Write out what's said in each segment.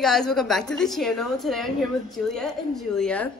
guys, welcome back to the channel. Today I'm here with Juliet and Julia.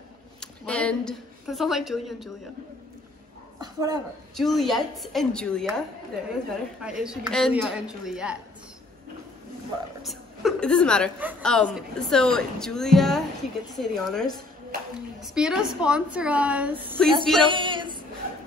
What? And That sounds like Julia and Julia. whatever. Juliet and Julia. There, that's better. Alright, it should be And- Julia and Juliet. Whatever. it doesn't matter. Um, so Julia, you get to say the honors. Speedo sponsor us. Please, Speedo.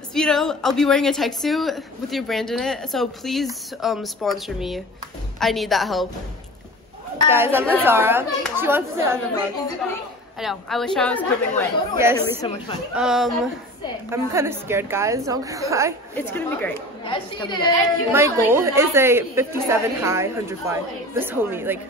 Speedo, I'll be wearing a tech suit with your brand in it, so please um, sponsor me. I need that help. Guys, I'm Lazara. She wants to say on the vlog. I know. I wish I was giving away. Yes. It's gonna be so much fun. Um, I'm kind of scared, guys. Don't cry. It's gonna be great. Yes, she did. My goal is a 57 high 100 fly. This whole meet, like,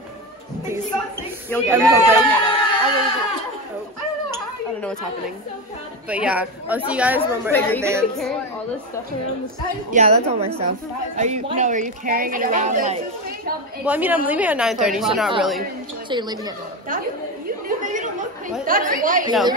please. You'll get hoping. it. I don't, I don't know what's happening. But yeah, I'll see you guys when we're in the van. carrying all this stuff around Yeah, that's all my stuff. Are you no, are you carrying it around like Well, I mean, I'm leaving at 9:30, so not really. so you're leaving it What? No,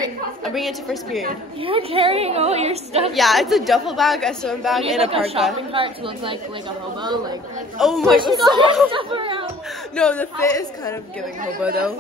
I'm bringing it to first period. You're carrying all your stuff. Yeah, it's a duffel bag, a swim bag, You and a need, like a parka. shopping cart to look like like a hobo, like Oh my pushing all your stuff around. No, the fit is kind of giving hobo though.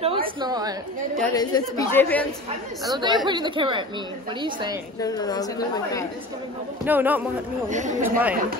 No, it's not. That is, it's BJ pants. I love that you're pointing the camera at me. What are you saying? No, no, no. Like that. No, not mine. No, it's mine.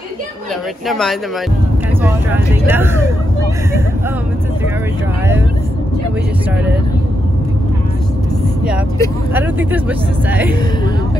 Never, never mind, never mind. Guys, we're driving now. um, it's a three-hour drive, and we just started. Yeah, I don't think there's much to say.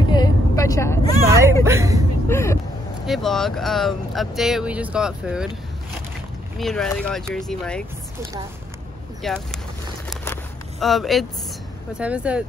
Okay, bye chat. Bye. hey vlog, um, update. We just got food. Me and Riley got Jersey Mike's. Yeah. Um, it's what time is it?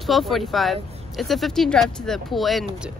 12:45. It's a 15 drive to the pool, and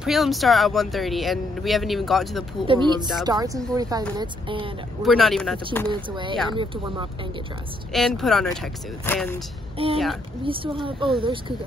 prelims start at 1:30, and we haven't even gotten to the pool The or meet starts in 45 minutes, and we're, We're not even at the 15 pool. minutes away, Yeah. and we have to warm up and get dressed. and put on our tech suits. And And Yeah. we still have. Oh, there's Kugo.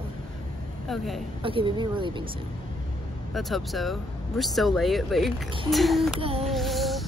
okay, Okay, maybe we're leaving soon. let's hope so. We're so late. Like, Kugo.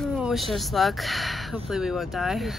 oh, wish us luck. Hopefully, we won't die.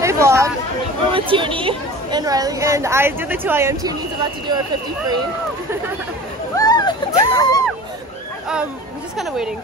Hey vlog, we're with Toonie and Riley, and I did the 2 IM. Toonie's about to do a 50 free. um, we're just kind of waiting.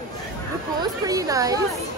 The pool is pretty nice. It's.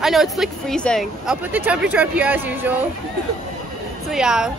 I know it's like freezing. I'll put the temperature up here as usual. so yeah.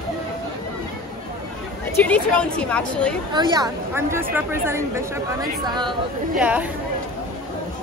Toonie's her own team actually. Oh yeah, I'm just representing Bishop. I'm in South. Yeah.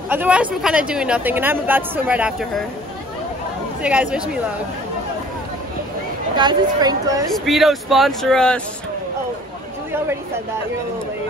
Otherwise, we're kind of doing nothing, and I'm about to swim right after her. So, you guys, wish me luck. Guys, it's Franklin. Speedo sponsor us. Oh, Julie already said that. You're a little late.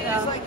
Yeah.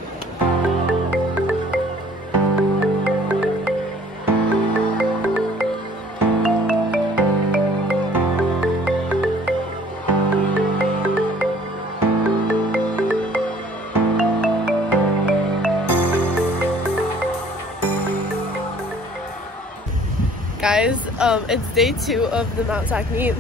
It's day two of the Mount Sac meet.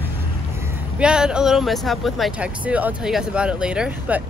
We had a little mishap with my tech suit. I'll tell you guys about it later. But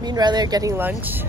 me and Riley are getting lunch.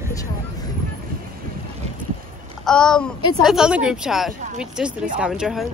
Um, it's, on it's on the group chat. We just did a scavenger hunt.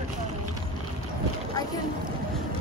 I can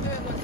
do it once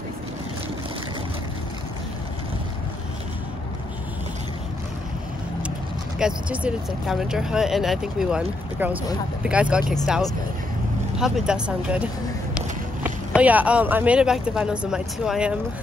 Guys, we just did a scavenger hunt, and I think we won. The girls won. The guys got kicked out. Habit does sound good. Oh yeah, um, I made it back to finals with my 2 IM.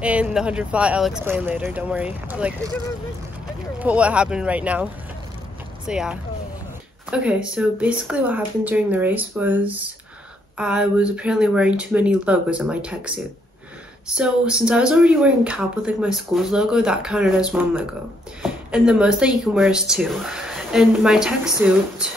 In the 100 fly, I'll explain later, don't worry. Like, put what happened right now. So yeah. Okay, so basically what happened during the race was I was apparently wearing too many logos on my tech suit. So since I was already wearing a cap with like my school's logo, that counted as one logo. And the most that you can wear is two. And my tech suit,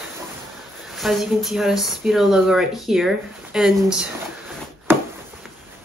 as you can see, had a Speedo logo right here, and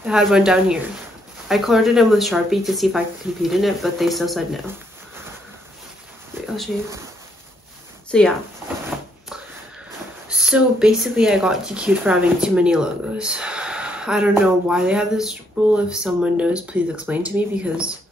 it had one down here. I colored it in with Sharpie to see if I could compete in it, but they still said no. Wait, I'll show you. So yeah. So basically I got DQ'd for having too many logos. I don't know why they have this rule. If someone knows, please explain to me because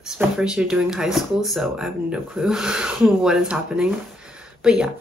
it's my first year doing high school, so I have no clue what is happening. But yeah,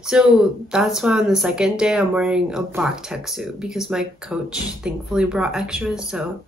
so that's why on the second day I'm wearing a black tech suit because my coach thankfully brought extras, so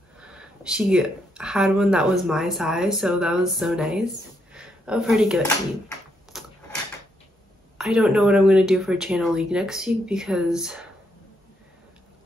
she had one that was my size, so that was so nice of her to give it to. I don't know what I'm gonna do for Channel League next week because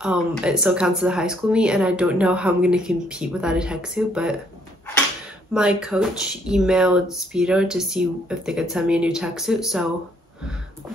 um, it still counts as a high school meet and I don't know how I'm gonna compete without a tech suit, but my coach emailed Speedo to see if they could send me a new tech suit, so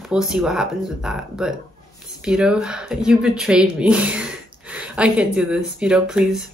we'll see what happens with that. But Speedo, you betrayed me. I can't do this. Speedo, please,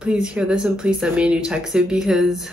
please hear this and please send me a new text because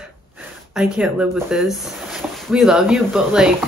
I can't live with this. We love you, but like,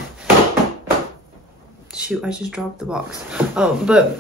shoot, I just dropped the box. Um, but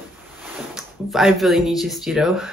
I really need you, Speedo.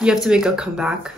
You have to make a comeback.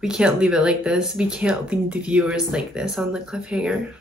We can't leave it like this. We can't leave the viewers like this on the cliffhanger.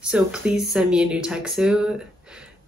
So please send me a new tech suit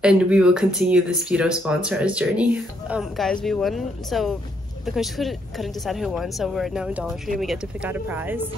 and we will continue the Speedo sponsor as journey. Um, guys, we won. So the coach couldn't, couldn't decide who won, so we're now in Dollar Tree and we get to pick out a prize.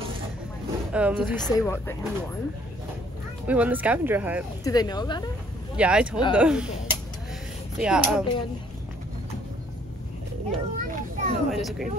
Um, Did you say what that you won? we won the scavenger hunt. Do they know about it? Yeah, I told Oh, them. So yeah, um, no, no, I disagree.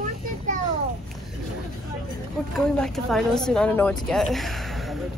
We're going back to finals soon. I don't know what to get.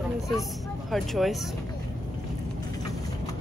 This is hard choice.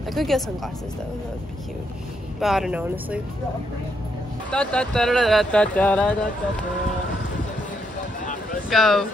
I could get sunglasses though. That would be cute. But I don't know, honestly. Go.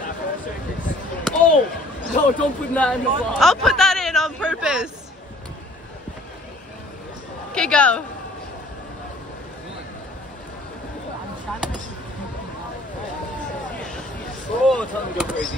Oh! No, don't put that in the vlog. I'll put that in on purpose. Okay, go. Oh, tell me to go crazy.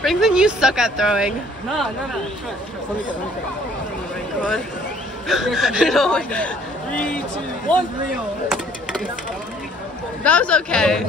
Franklin, you suck at throwing. No, no, no. Trust, trust. Let me go, let me go. Come on. I don't Three, two, one. Real. Oh. That was okay.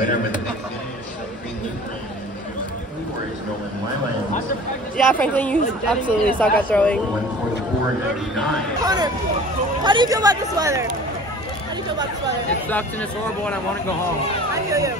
Yeah, Franklin, you absolutely suck at throwing. Connor, how do you feel about this weather? How do you feel about this weather? It sucks and it's horrible and I want to go home. I feel you.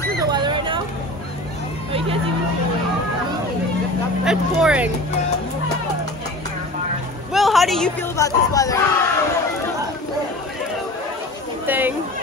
This is the weather right now. Oh, you can't see me. It's boring. Will, how do you feel about this weather? Dang.